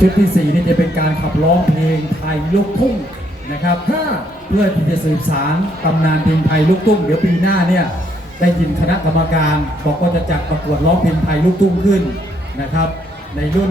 ชุดที่สี่นี่จะเป็นการขับร้องเพลงไทยลูกทุ่งนะครับห้าเพื่อที่จะสืบสารตำนานเพลงไทยลูกทุ่งเดี๋ยวปีหน้าเนี่ยได้ยินคณะกรรมการบอกว่าจะจัดประกวดร้องเพลงไทยลูกทุ่งขึ้นนะครับ ในรุ่น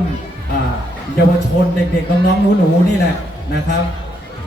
อ่าเยาวชนเด็กๆน้องๆหนูๆนี่แหละนะครับ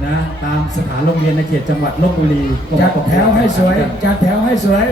นะตามสถานโรงเรียนในเขตจังหวัดลบบุรีก็จัมาดประกแถวให้สวยกันจัดแถวให้สวย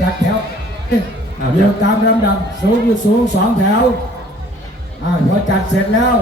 จัดแถวเอ๊ะเอาเรียวตามลำดับสูงอยู่สูงสองแถว อ่าพอจัดเสร็จแล้ว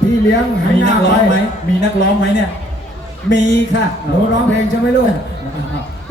พี่เลี้ยงหันมีหนัน้ากไปร้องไหมมีนักร้องไหมเนี่ย มีค่ะหนูร้องเพลงใช่ไหมลูก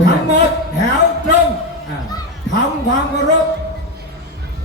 ทั้ทั้งงหหมมดดแถวตรงทำความเคารพ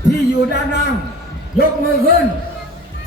ที่อยู่ด้านล่างยกมือขึ้น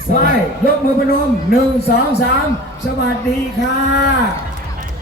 ไหว้ยกมือพนมหนึ่งสองสามสวัสดีค่ะ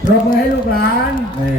ปรบมือให้ลูกหลานนี่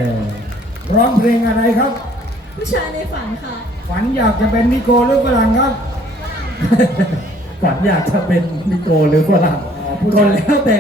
ร้องเพลงอะไรครับ ผู้ชายในฝันค่ะ ฝันอยากจะเป็นนิโกหรือฝรั่งครับ ฝันอยากจะเป็นนิโกหรือฝรั่งอ๋อผู้ก็ชายแล้วแต่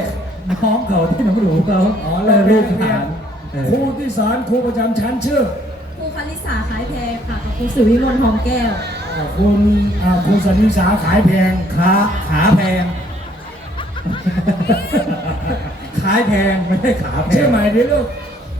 น้องเขาที่หนูหนูเขาอ๋อแล้แล้ววลูลูกกหเรียลานนเออครูที่สอนครูประจำชั้นชื่อครูคณิษาขายแพรค่ะกับครูสุวิมลทองแก้วอ่าคุณอ่าครูสนิสาขายแพงขาขาแพงขายแพงไม่ได้ขาแพงชื่อใหม่ดิลูก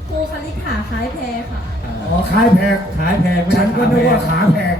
ครูคณิษาขายแพรค่ะอ่าอ๋อขายแพงขายแพงไม่ฉัใช่นก็นึกว่าขาแพง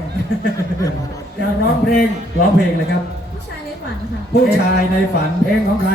อยากร้องเพลงร้องเพลงเลยครับ ผู้ชายในฝันค่ะผู้ชายในฝันเพลงของใคร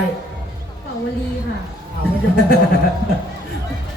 เป่าวลีค่ะ อ้าวไม่ใช่ผมบอกเหรอ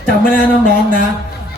จำไม่ได้น้องๆนะ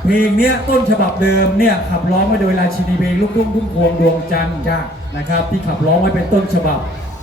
เพลงเนี้ยต้นฉบับเดิมเนี่ยขับร้องไว้โดยราชินีเพลงลูกทุ่งพุ่มพวงดวงจันทร์จ้านะครับ ที่ขับร้องไว้เป็นต้นฉบับ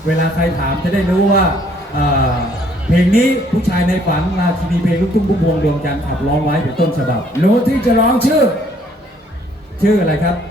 เวลาใครถามจะได้รู้ว่าเอ่อเพลงนี้ผู้ชายในฝันราชินีเพลงลูกทุ่งพุ่มพวงดวงจันทร์ขับร้องไว้เป็นต้นฉบับ หนูที่จะร้องชื่อ ชื่ออะไรครับเชื่อมข้าว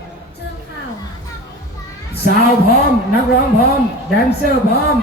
สาวพร้อม นักร้องพร้อม แดนเซอร์พร้อม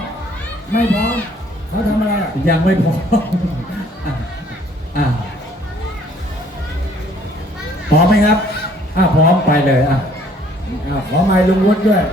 ไม่พร้อมเขาทำอะไรอะยังไม่พร้อมอะอะพร้อมไหมครับอะพร้อมไปเลยอะอ่าขอไม้ลุงวุฒิด้วย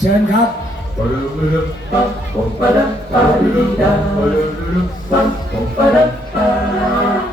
เชิญครับตั้ง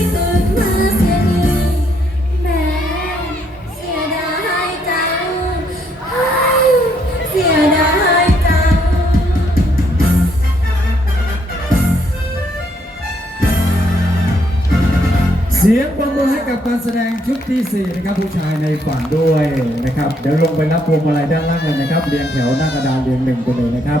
ชุดที่ 4 นะครับ ผู้ชายในฝันด้วยนะครับเดี๋ยวลงไปรับพวงมาลัยด้านล่างเลยนะครับเรียงแถวหน้ากระดานเรียงหนึ่งไปเลยนะครับ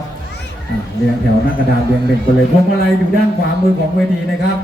อะเรียงแถวหน้ากระดานเรียงหนึ่งไปเลยพวงมาลัยอยู่ด้านขวามือของเวทีนะครับ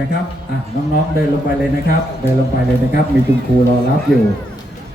นะครับอะน้องๆเดินลงไปเลยนะครับ เดินลงไปเลยนะครับ มีคุณครูรอรับอยู่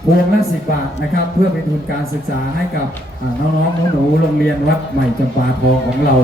พวงละสิบบาทนะครับ เพื่อเป็นทุนการศึกษาให้กับอ่าน้องๆหนูๆโรงเรียนวัดใหม่จำปาทองของเรา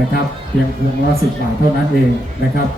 นะครับ เพียงพวงละสิบบาทเท่านั้นเองนะครับ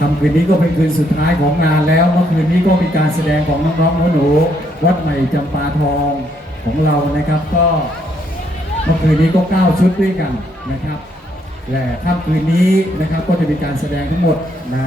ค่ำคืนนี้ก็เป็นคืนสุดท้ายของงานแล้วเมื่อคืนนี้ก็มีการแสดงของน้องๆหนูๆวัดใหม่จำปาทองของเรานะครับ ก็เมื่อคืนนี้ก็ 9 ชุดด้วยกันนะครับและค่ำคืนนี้นะครับก็จะมีการแสดงทั้งหมดนะ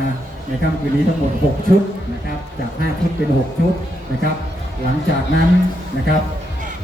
ในค่ำคืนนี้ทั้งหมด 6 ชุดนะครับ จาก 5 ชุดเป็น 6 ชุดนะครับ หลังจากนั้นนะครับ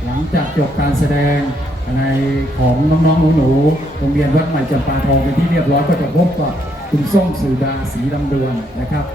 หลังจากจบการแสดงในของน้องๆหนูๆโรงเรียนวัดใหม่จำปาทองเป็นที่เรียบร้อยก็จะพบกับ คุณส้มสุดาสีลำดวนนะครับ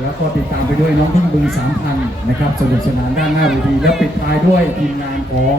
แล้วก็ติดตามไปด้วยน้องพึ่งบึงสามพันนะครับสนุกสนานด้านหน้าเวทีแล้วปิดท้ายด้วยทีมงานของ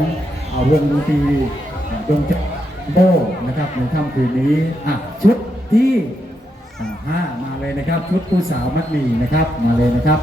เอ่อวงดนตรีดงจักโบนะครับในค่ำคืนนี้อะชุดที่ห้ามาเลยนะครับ ชุดผู้สาวมัดหมี่นะครับมาเลยนะครับ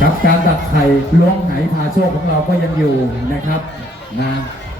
ครับการดักไข่ล้วงไหพาโชคของเราก็ยังอยู่นะครับนะ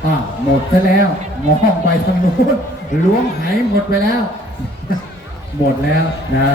อะหมดซะแล้วมองไปทางนู้นล้วงไหหมดไปแล้ว หมดแล้วนะ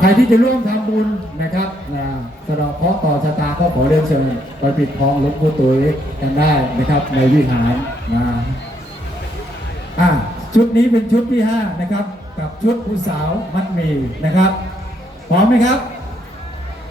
ใครที่จะร่วมทำบุญนะครับนะสะดอกเคราะห์ต่อชะตาก็ขอเรียนเชิญไปปิดทองหลวงปู่ตุ้ยกันได้นะครับในวิหารนะอะชุดนี้เป็นชุดที่ห้านะครับ กับชุดผู้สาวมัดหมีนะครับ พร้อมไหมครับ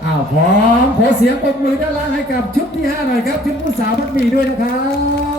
อ้าวพร้อมขอเสียงปรบมือด้านล่างให้กับชุดที่ 5 หน่อยครับ ชุดผู้สาวมันมีด้วยนะครับ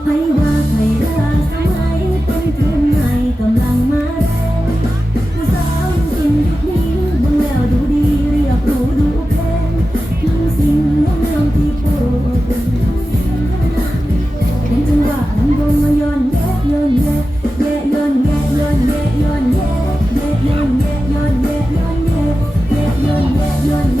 Lord.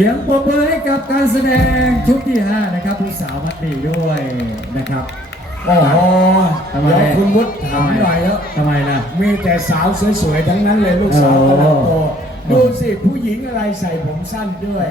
สียงปรบมือให้กับการแสดงชุดที่ 5 นะครับลูกสาวมัดดีด้วยนะครับ โอ้โหทำไม เดี๋ยวคุณวุฒิถามหน่อยเถอะทำไมล่ะมีแต่สาวสวยๆ ทั้งนั้นเลยลูกสาวโอ้กำลังโตดูสิ ผู้หญิงอะไรใส่ผมสั้นด้วย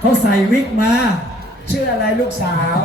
เขาใส่วิกมาชื่ออะไรลูกสาว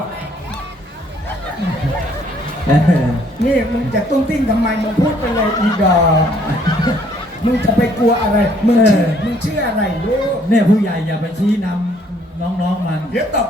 เออนี่มึงจะตุ้งติ้งทำไมมึงพูดไปเลยอีดอก มึงจะไปกลัวอะไร มึงชื่อมึงชื่ออะไรลูกเนี่ยผู้ใหญ่อย่าไปชี้นำน้องๆมัน เดี๋ยวตบ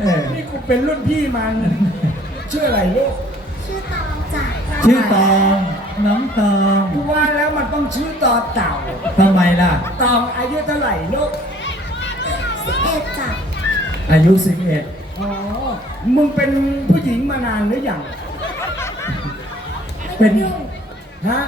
เออ นี่กูเป็นรุ่นพี่มันชื่ออะไรลูกชื่อตองจ้ะชื่อตอง น้องตองกูว่าแล้วมันต้องชื่อต่อเต่าทำไมล่ะ ตองอายุเท่าไหร่ลูกสิบเอ็ดจ้ะอายุ11อ๋อ มึงเป็นผู้หญิงมานานหรือยังไม่ต้องยุ่งฮะ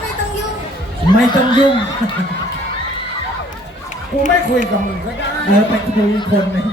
ไม่ต้องยุ่ง ไม่ต้องยุ่ง กูไม่คุยกับมึงก็ได้ เออไปคุยอีกคนหนึง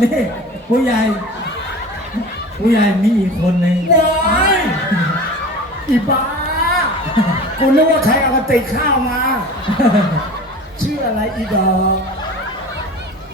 นี่ผู้ใหญ่ ผู้ใหญ่มีอีกคนหนึ่งว้ายอีบ้า กูนึกว่าใครเอากระติกข้าวมา ชื่ออะไรอีดอก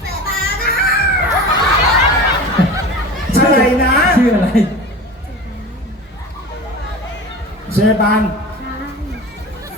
เสบานะอะไรนะ ชื่ออะไร เซบาน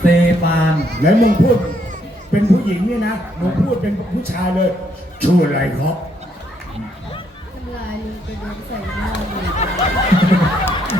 เซปานไหนมึงพูดเป็นผู้หญิงเนี่ยนะมึงพูดเป็นผู้ชายเลยชื่ออะไรครับทำลายลืมไปโดนใส่หน้าเลย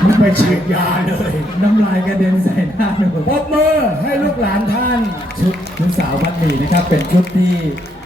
มึงไปฉีดยาเลยน้ำลายกระเด็นใส่หน้าหนูปรบมือให้ลูกหลานท่านชุดชุดสาววัดหมี่นะครับ เป็นชุดที่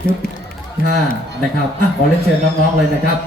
ชุดห้านะครับอะขอเรียนเชิญน้องๆเลยนะครับ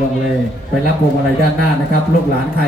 ลงเลยไปรับพวงมาลัยด้านหน้านะครับ ลูกหลานใคร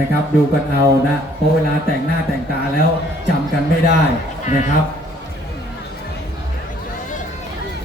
นะครับ ดูกันเอานะเพราะเวลาแต่งหน้าแต่งตาแล้วจำกันไม่ได้นะครับ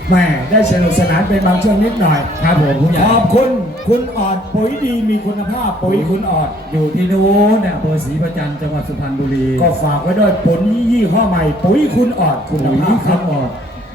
แม่ได้สนุกสนานเป็นบางช่วงนิดหน่อยครับผมผู้ใหญ่ขอบคุณคุณออดปุ๋ยดีมีคุณภาพปุ๋ยคุณออดอยู่ที่นู้นเนี่ยอำเภอศรีประจันทร์จังหวัดสุพรรณบุรี ก็ฝากไว้ด้วยปุ๋ยยี่ห้อใหม่ ปุ๋ยคุณออดคุณปุ๋ยภาพคข้ารัวบอด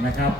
นะครับ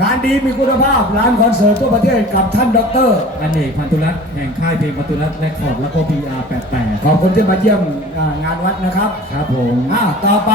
งานดีมีคุณภาพร้านคอนเสิร์ตทั่วประเทศกับท่านด็อกเตอร์อเนกพันธุรัตน์แห่งค่ายเพลงพันธุรัตน์และขอบแล้วก็ PR88 ขอบคุณที่มาเยี่ยมอ่างานวัดนะครับ ครับผม อ่าต่อไป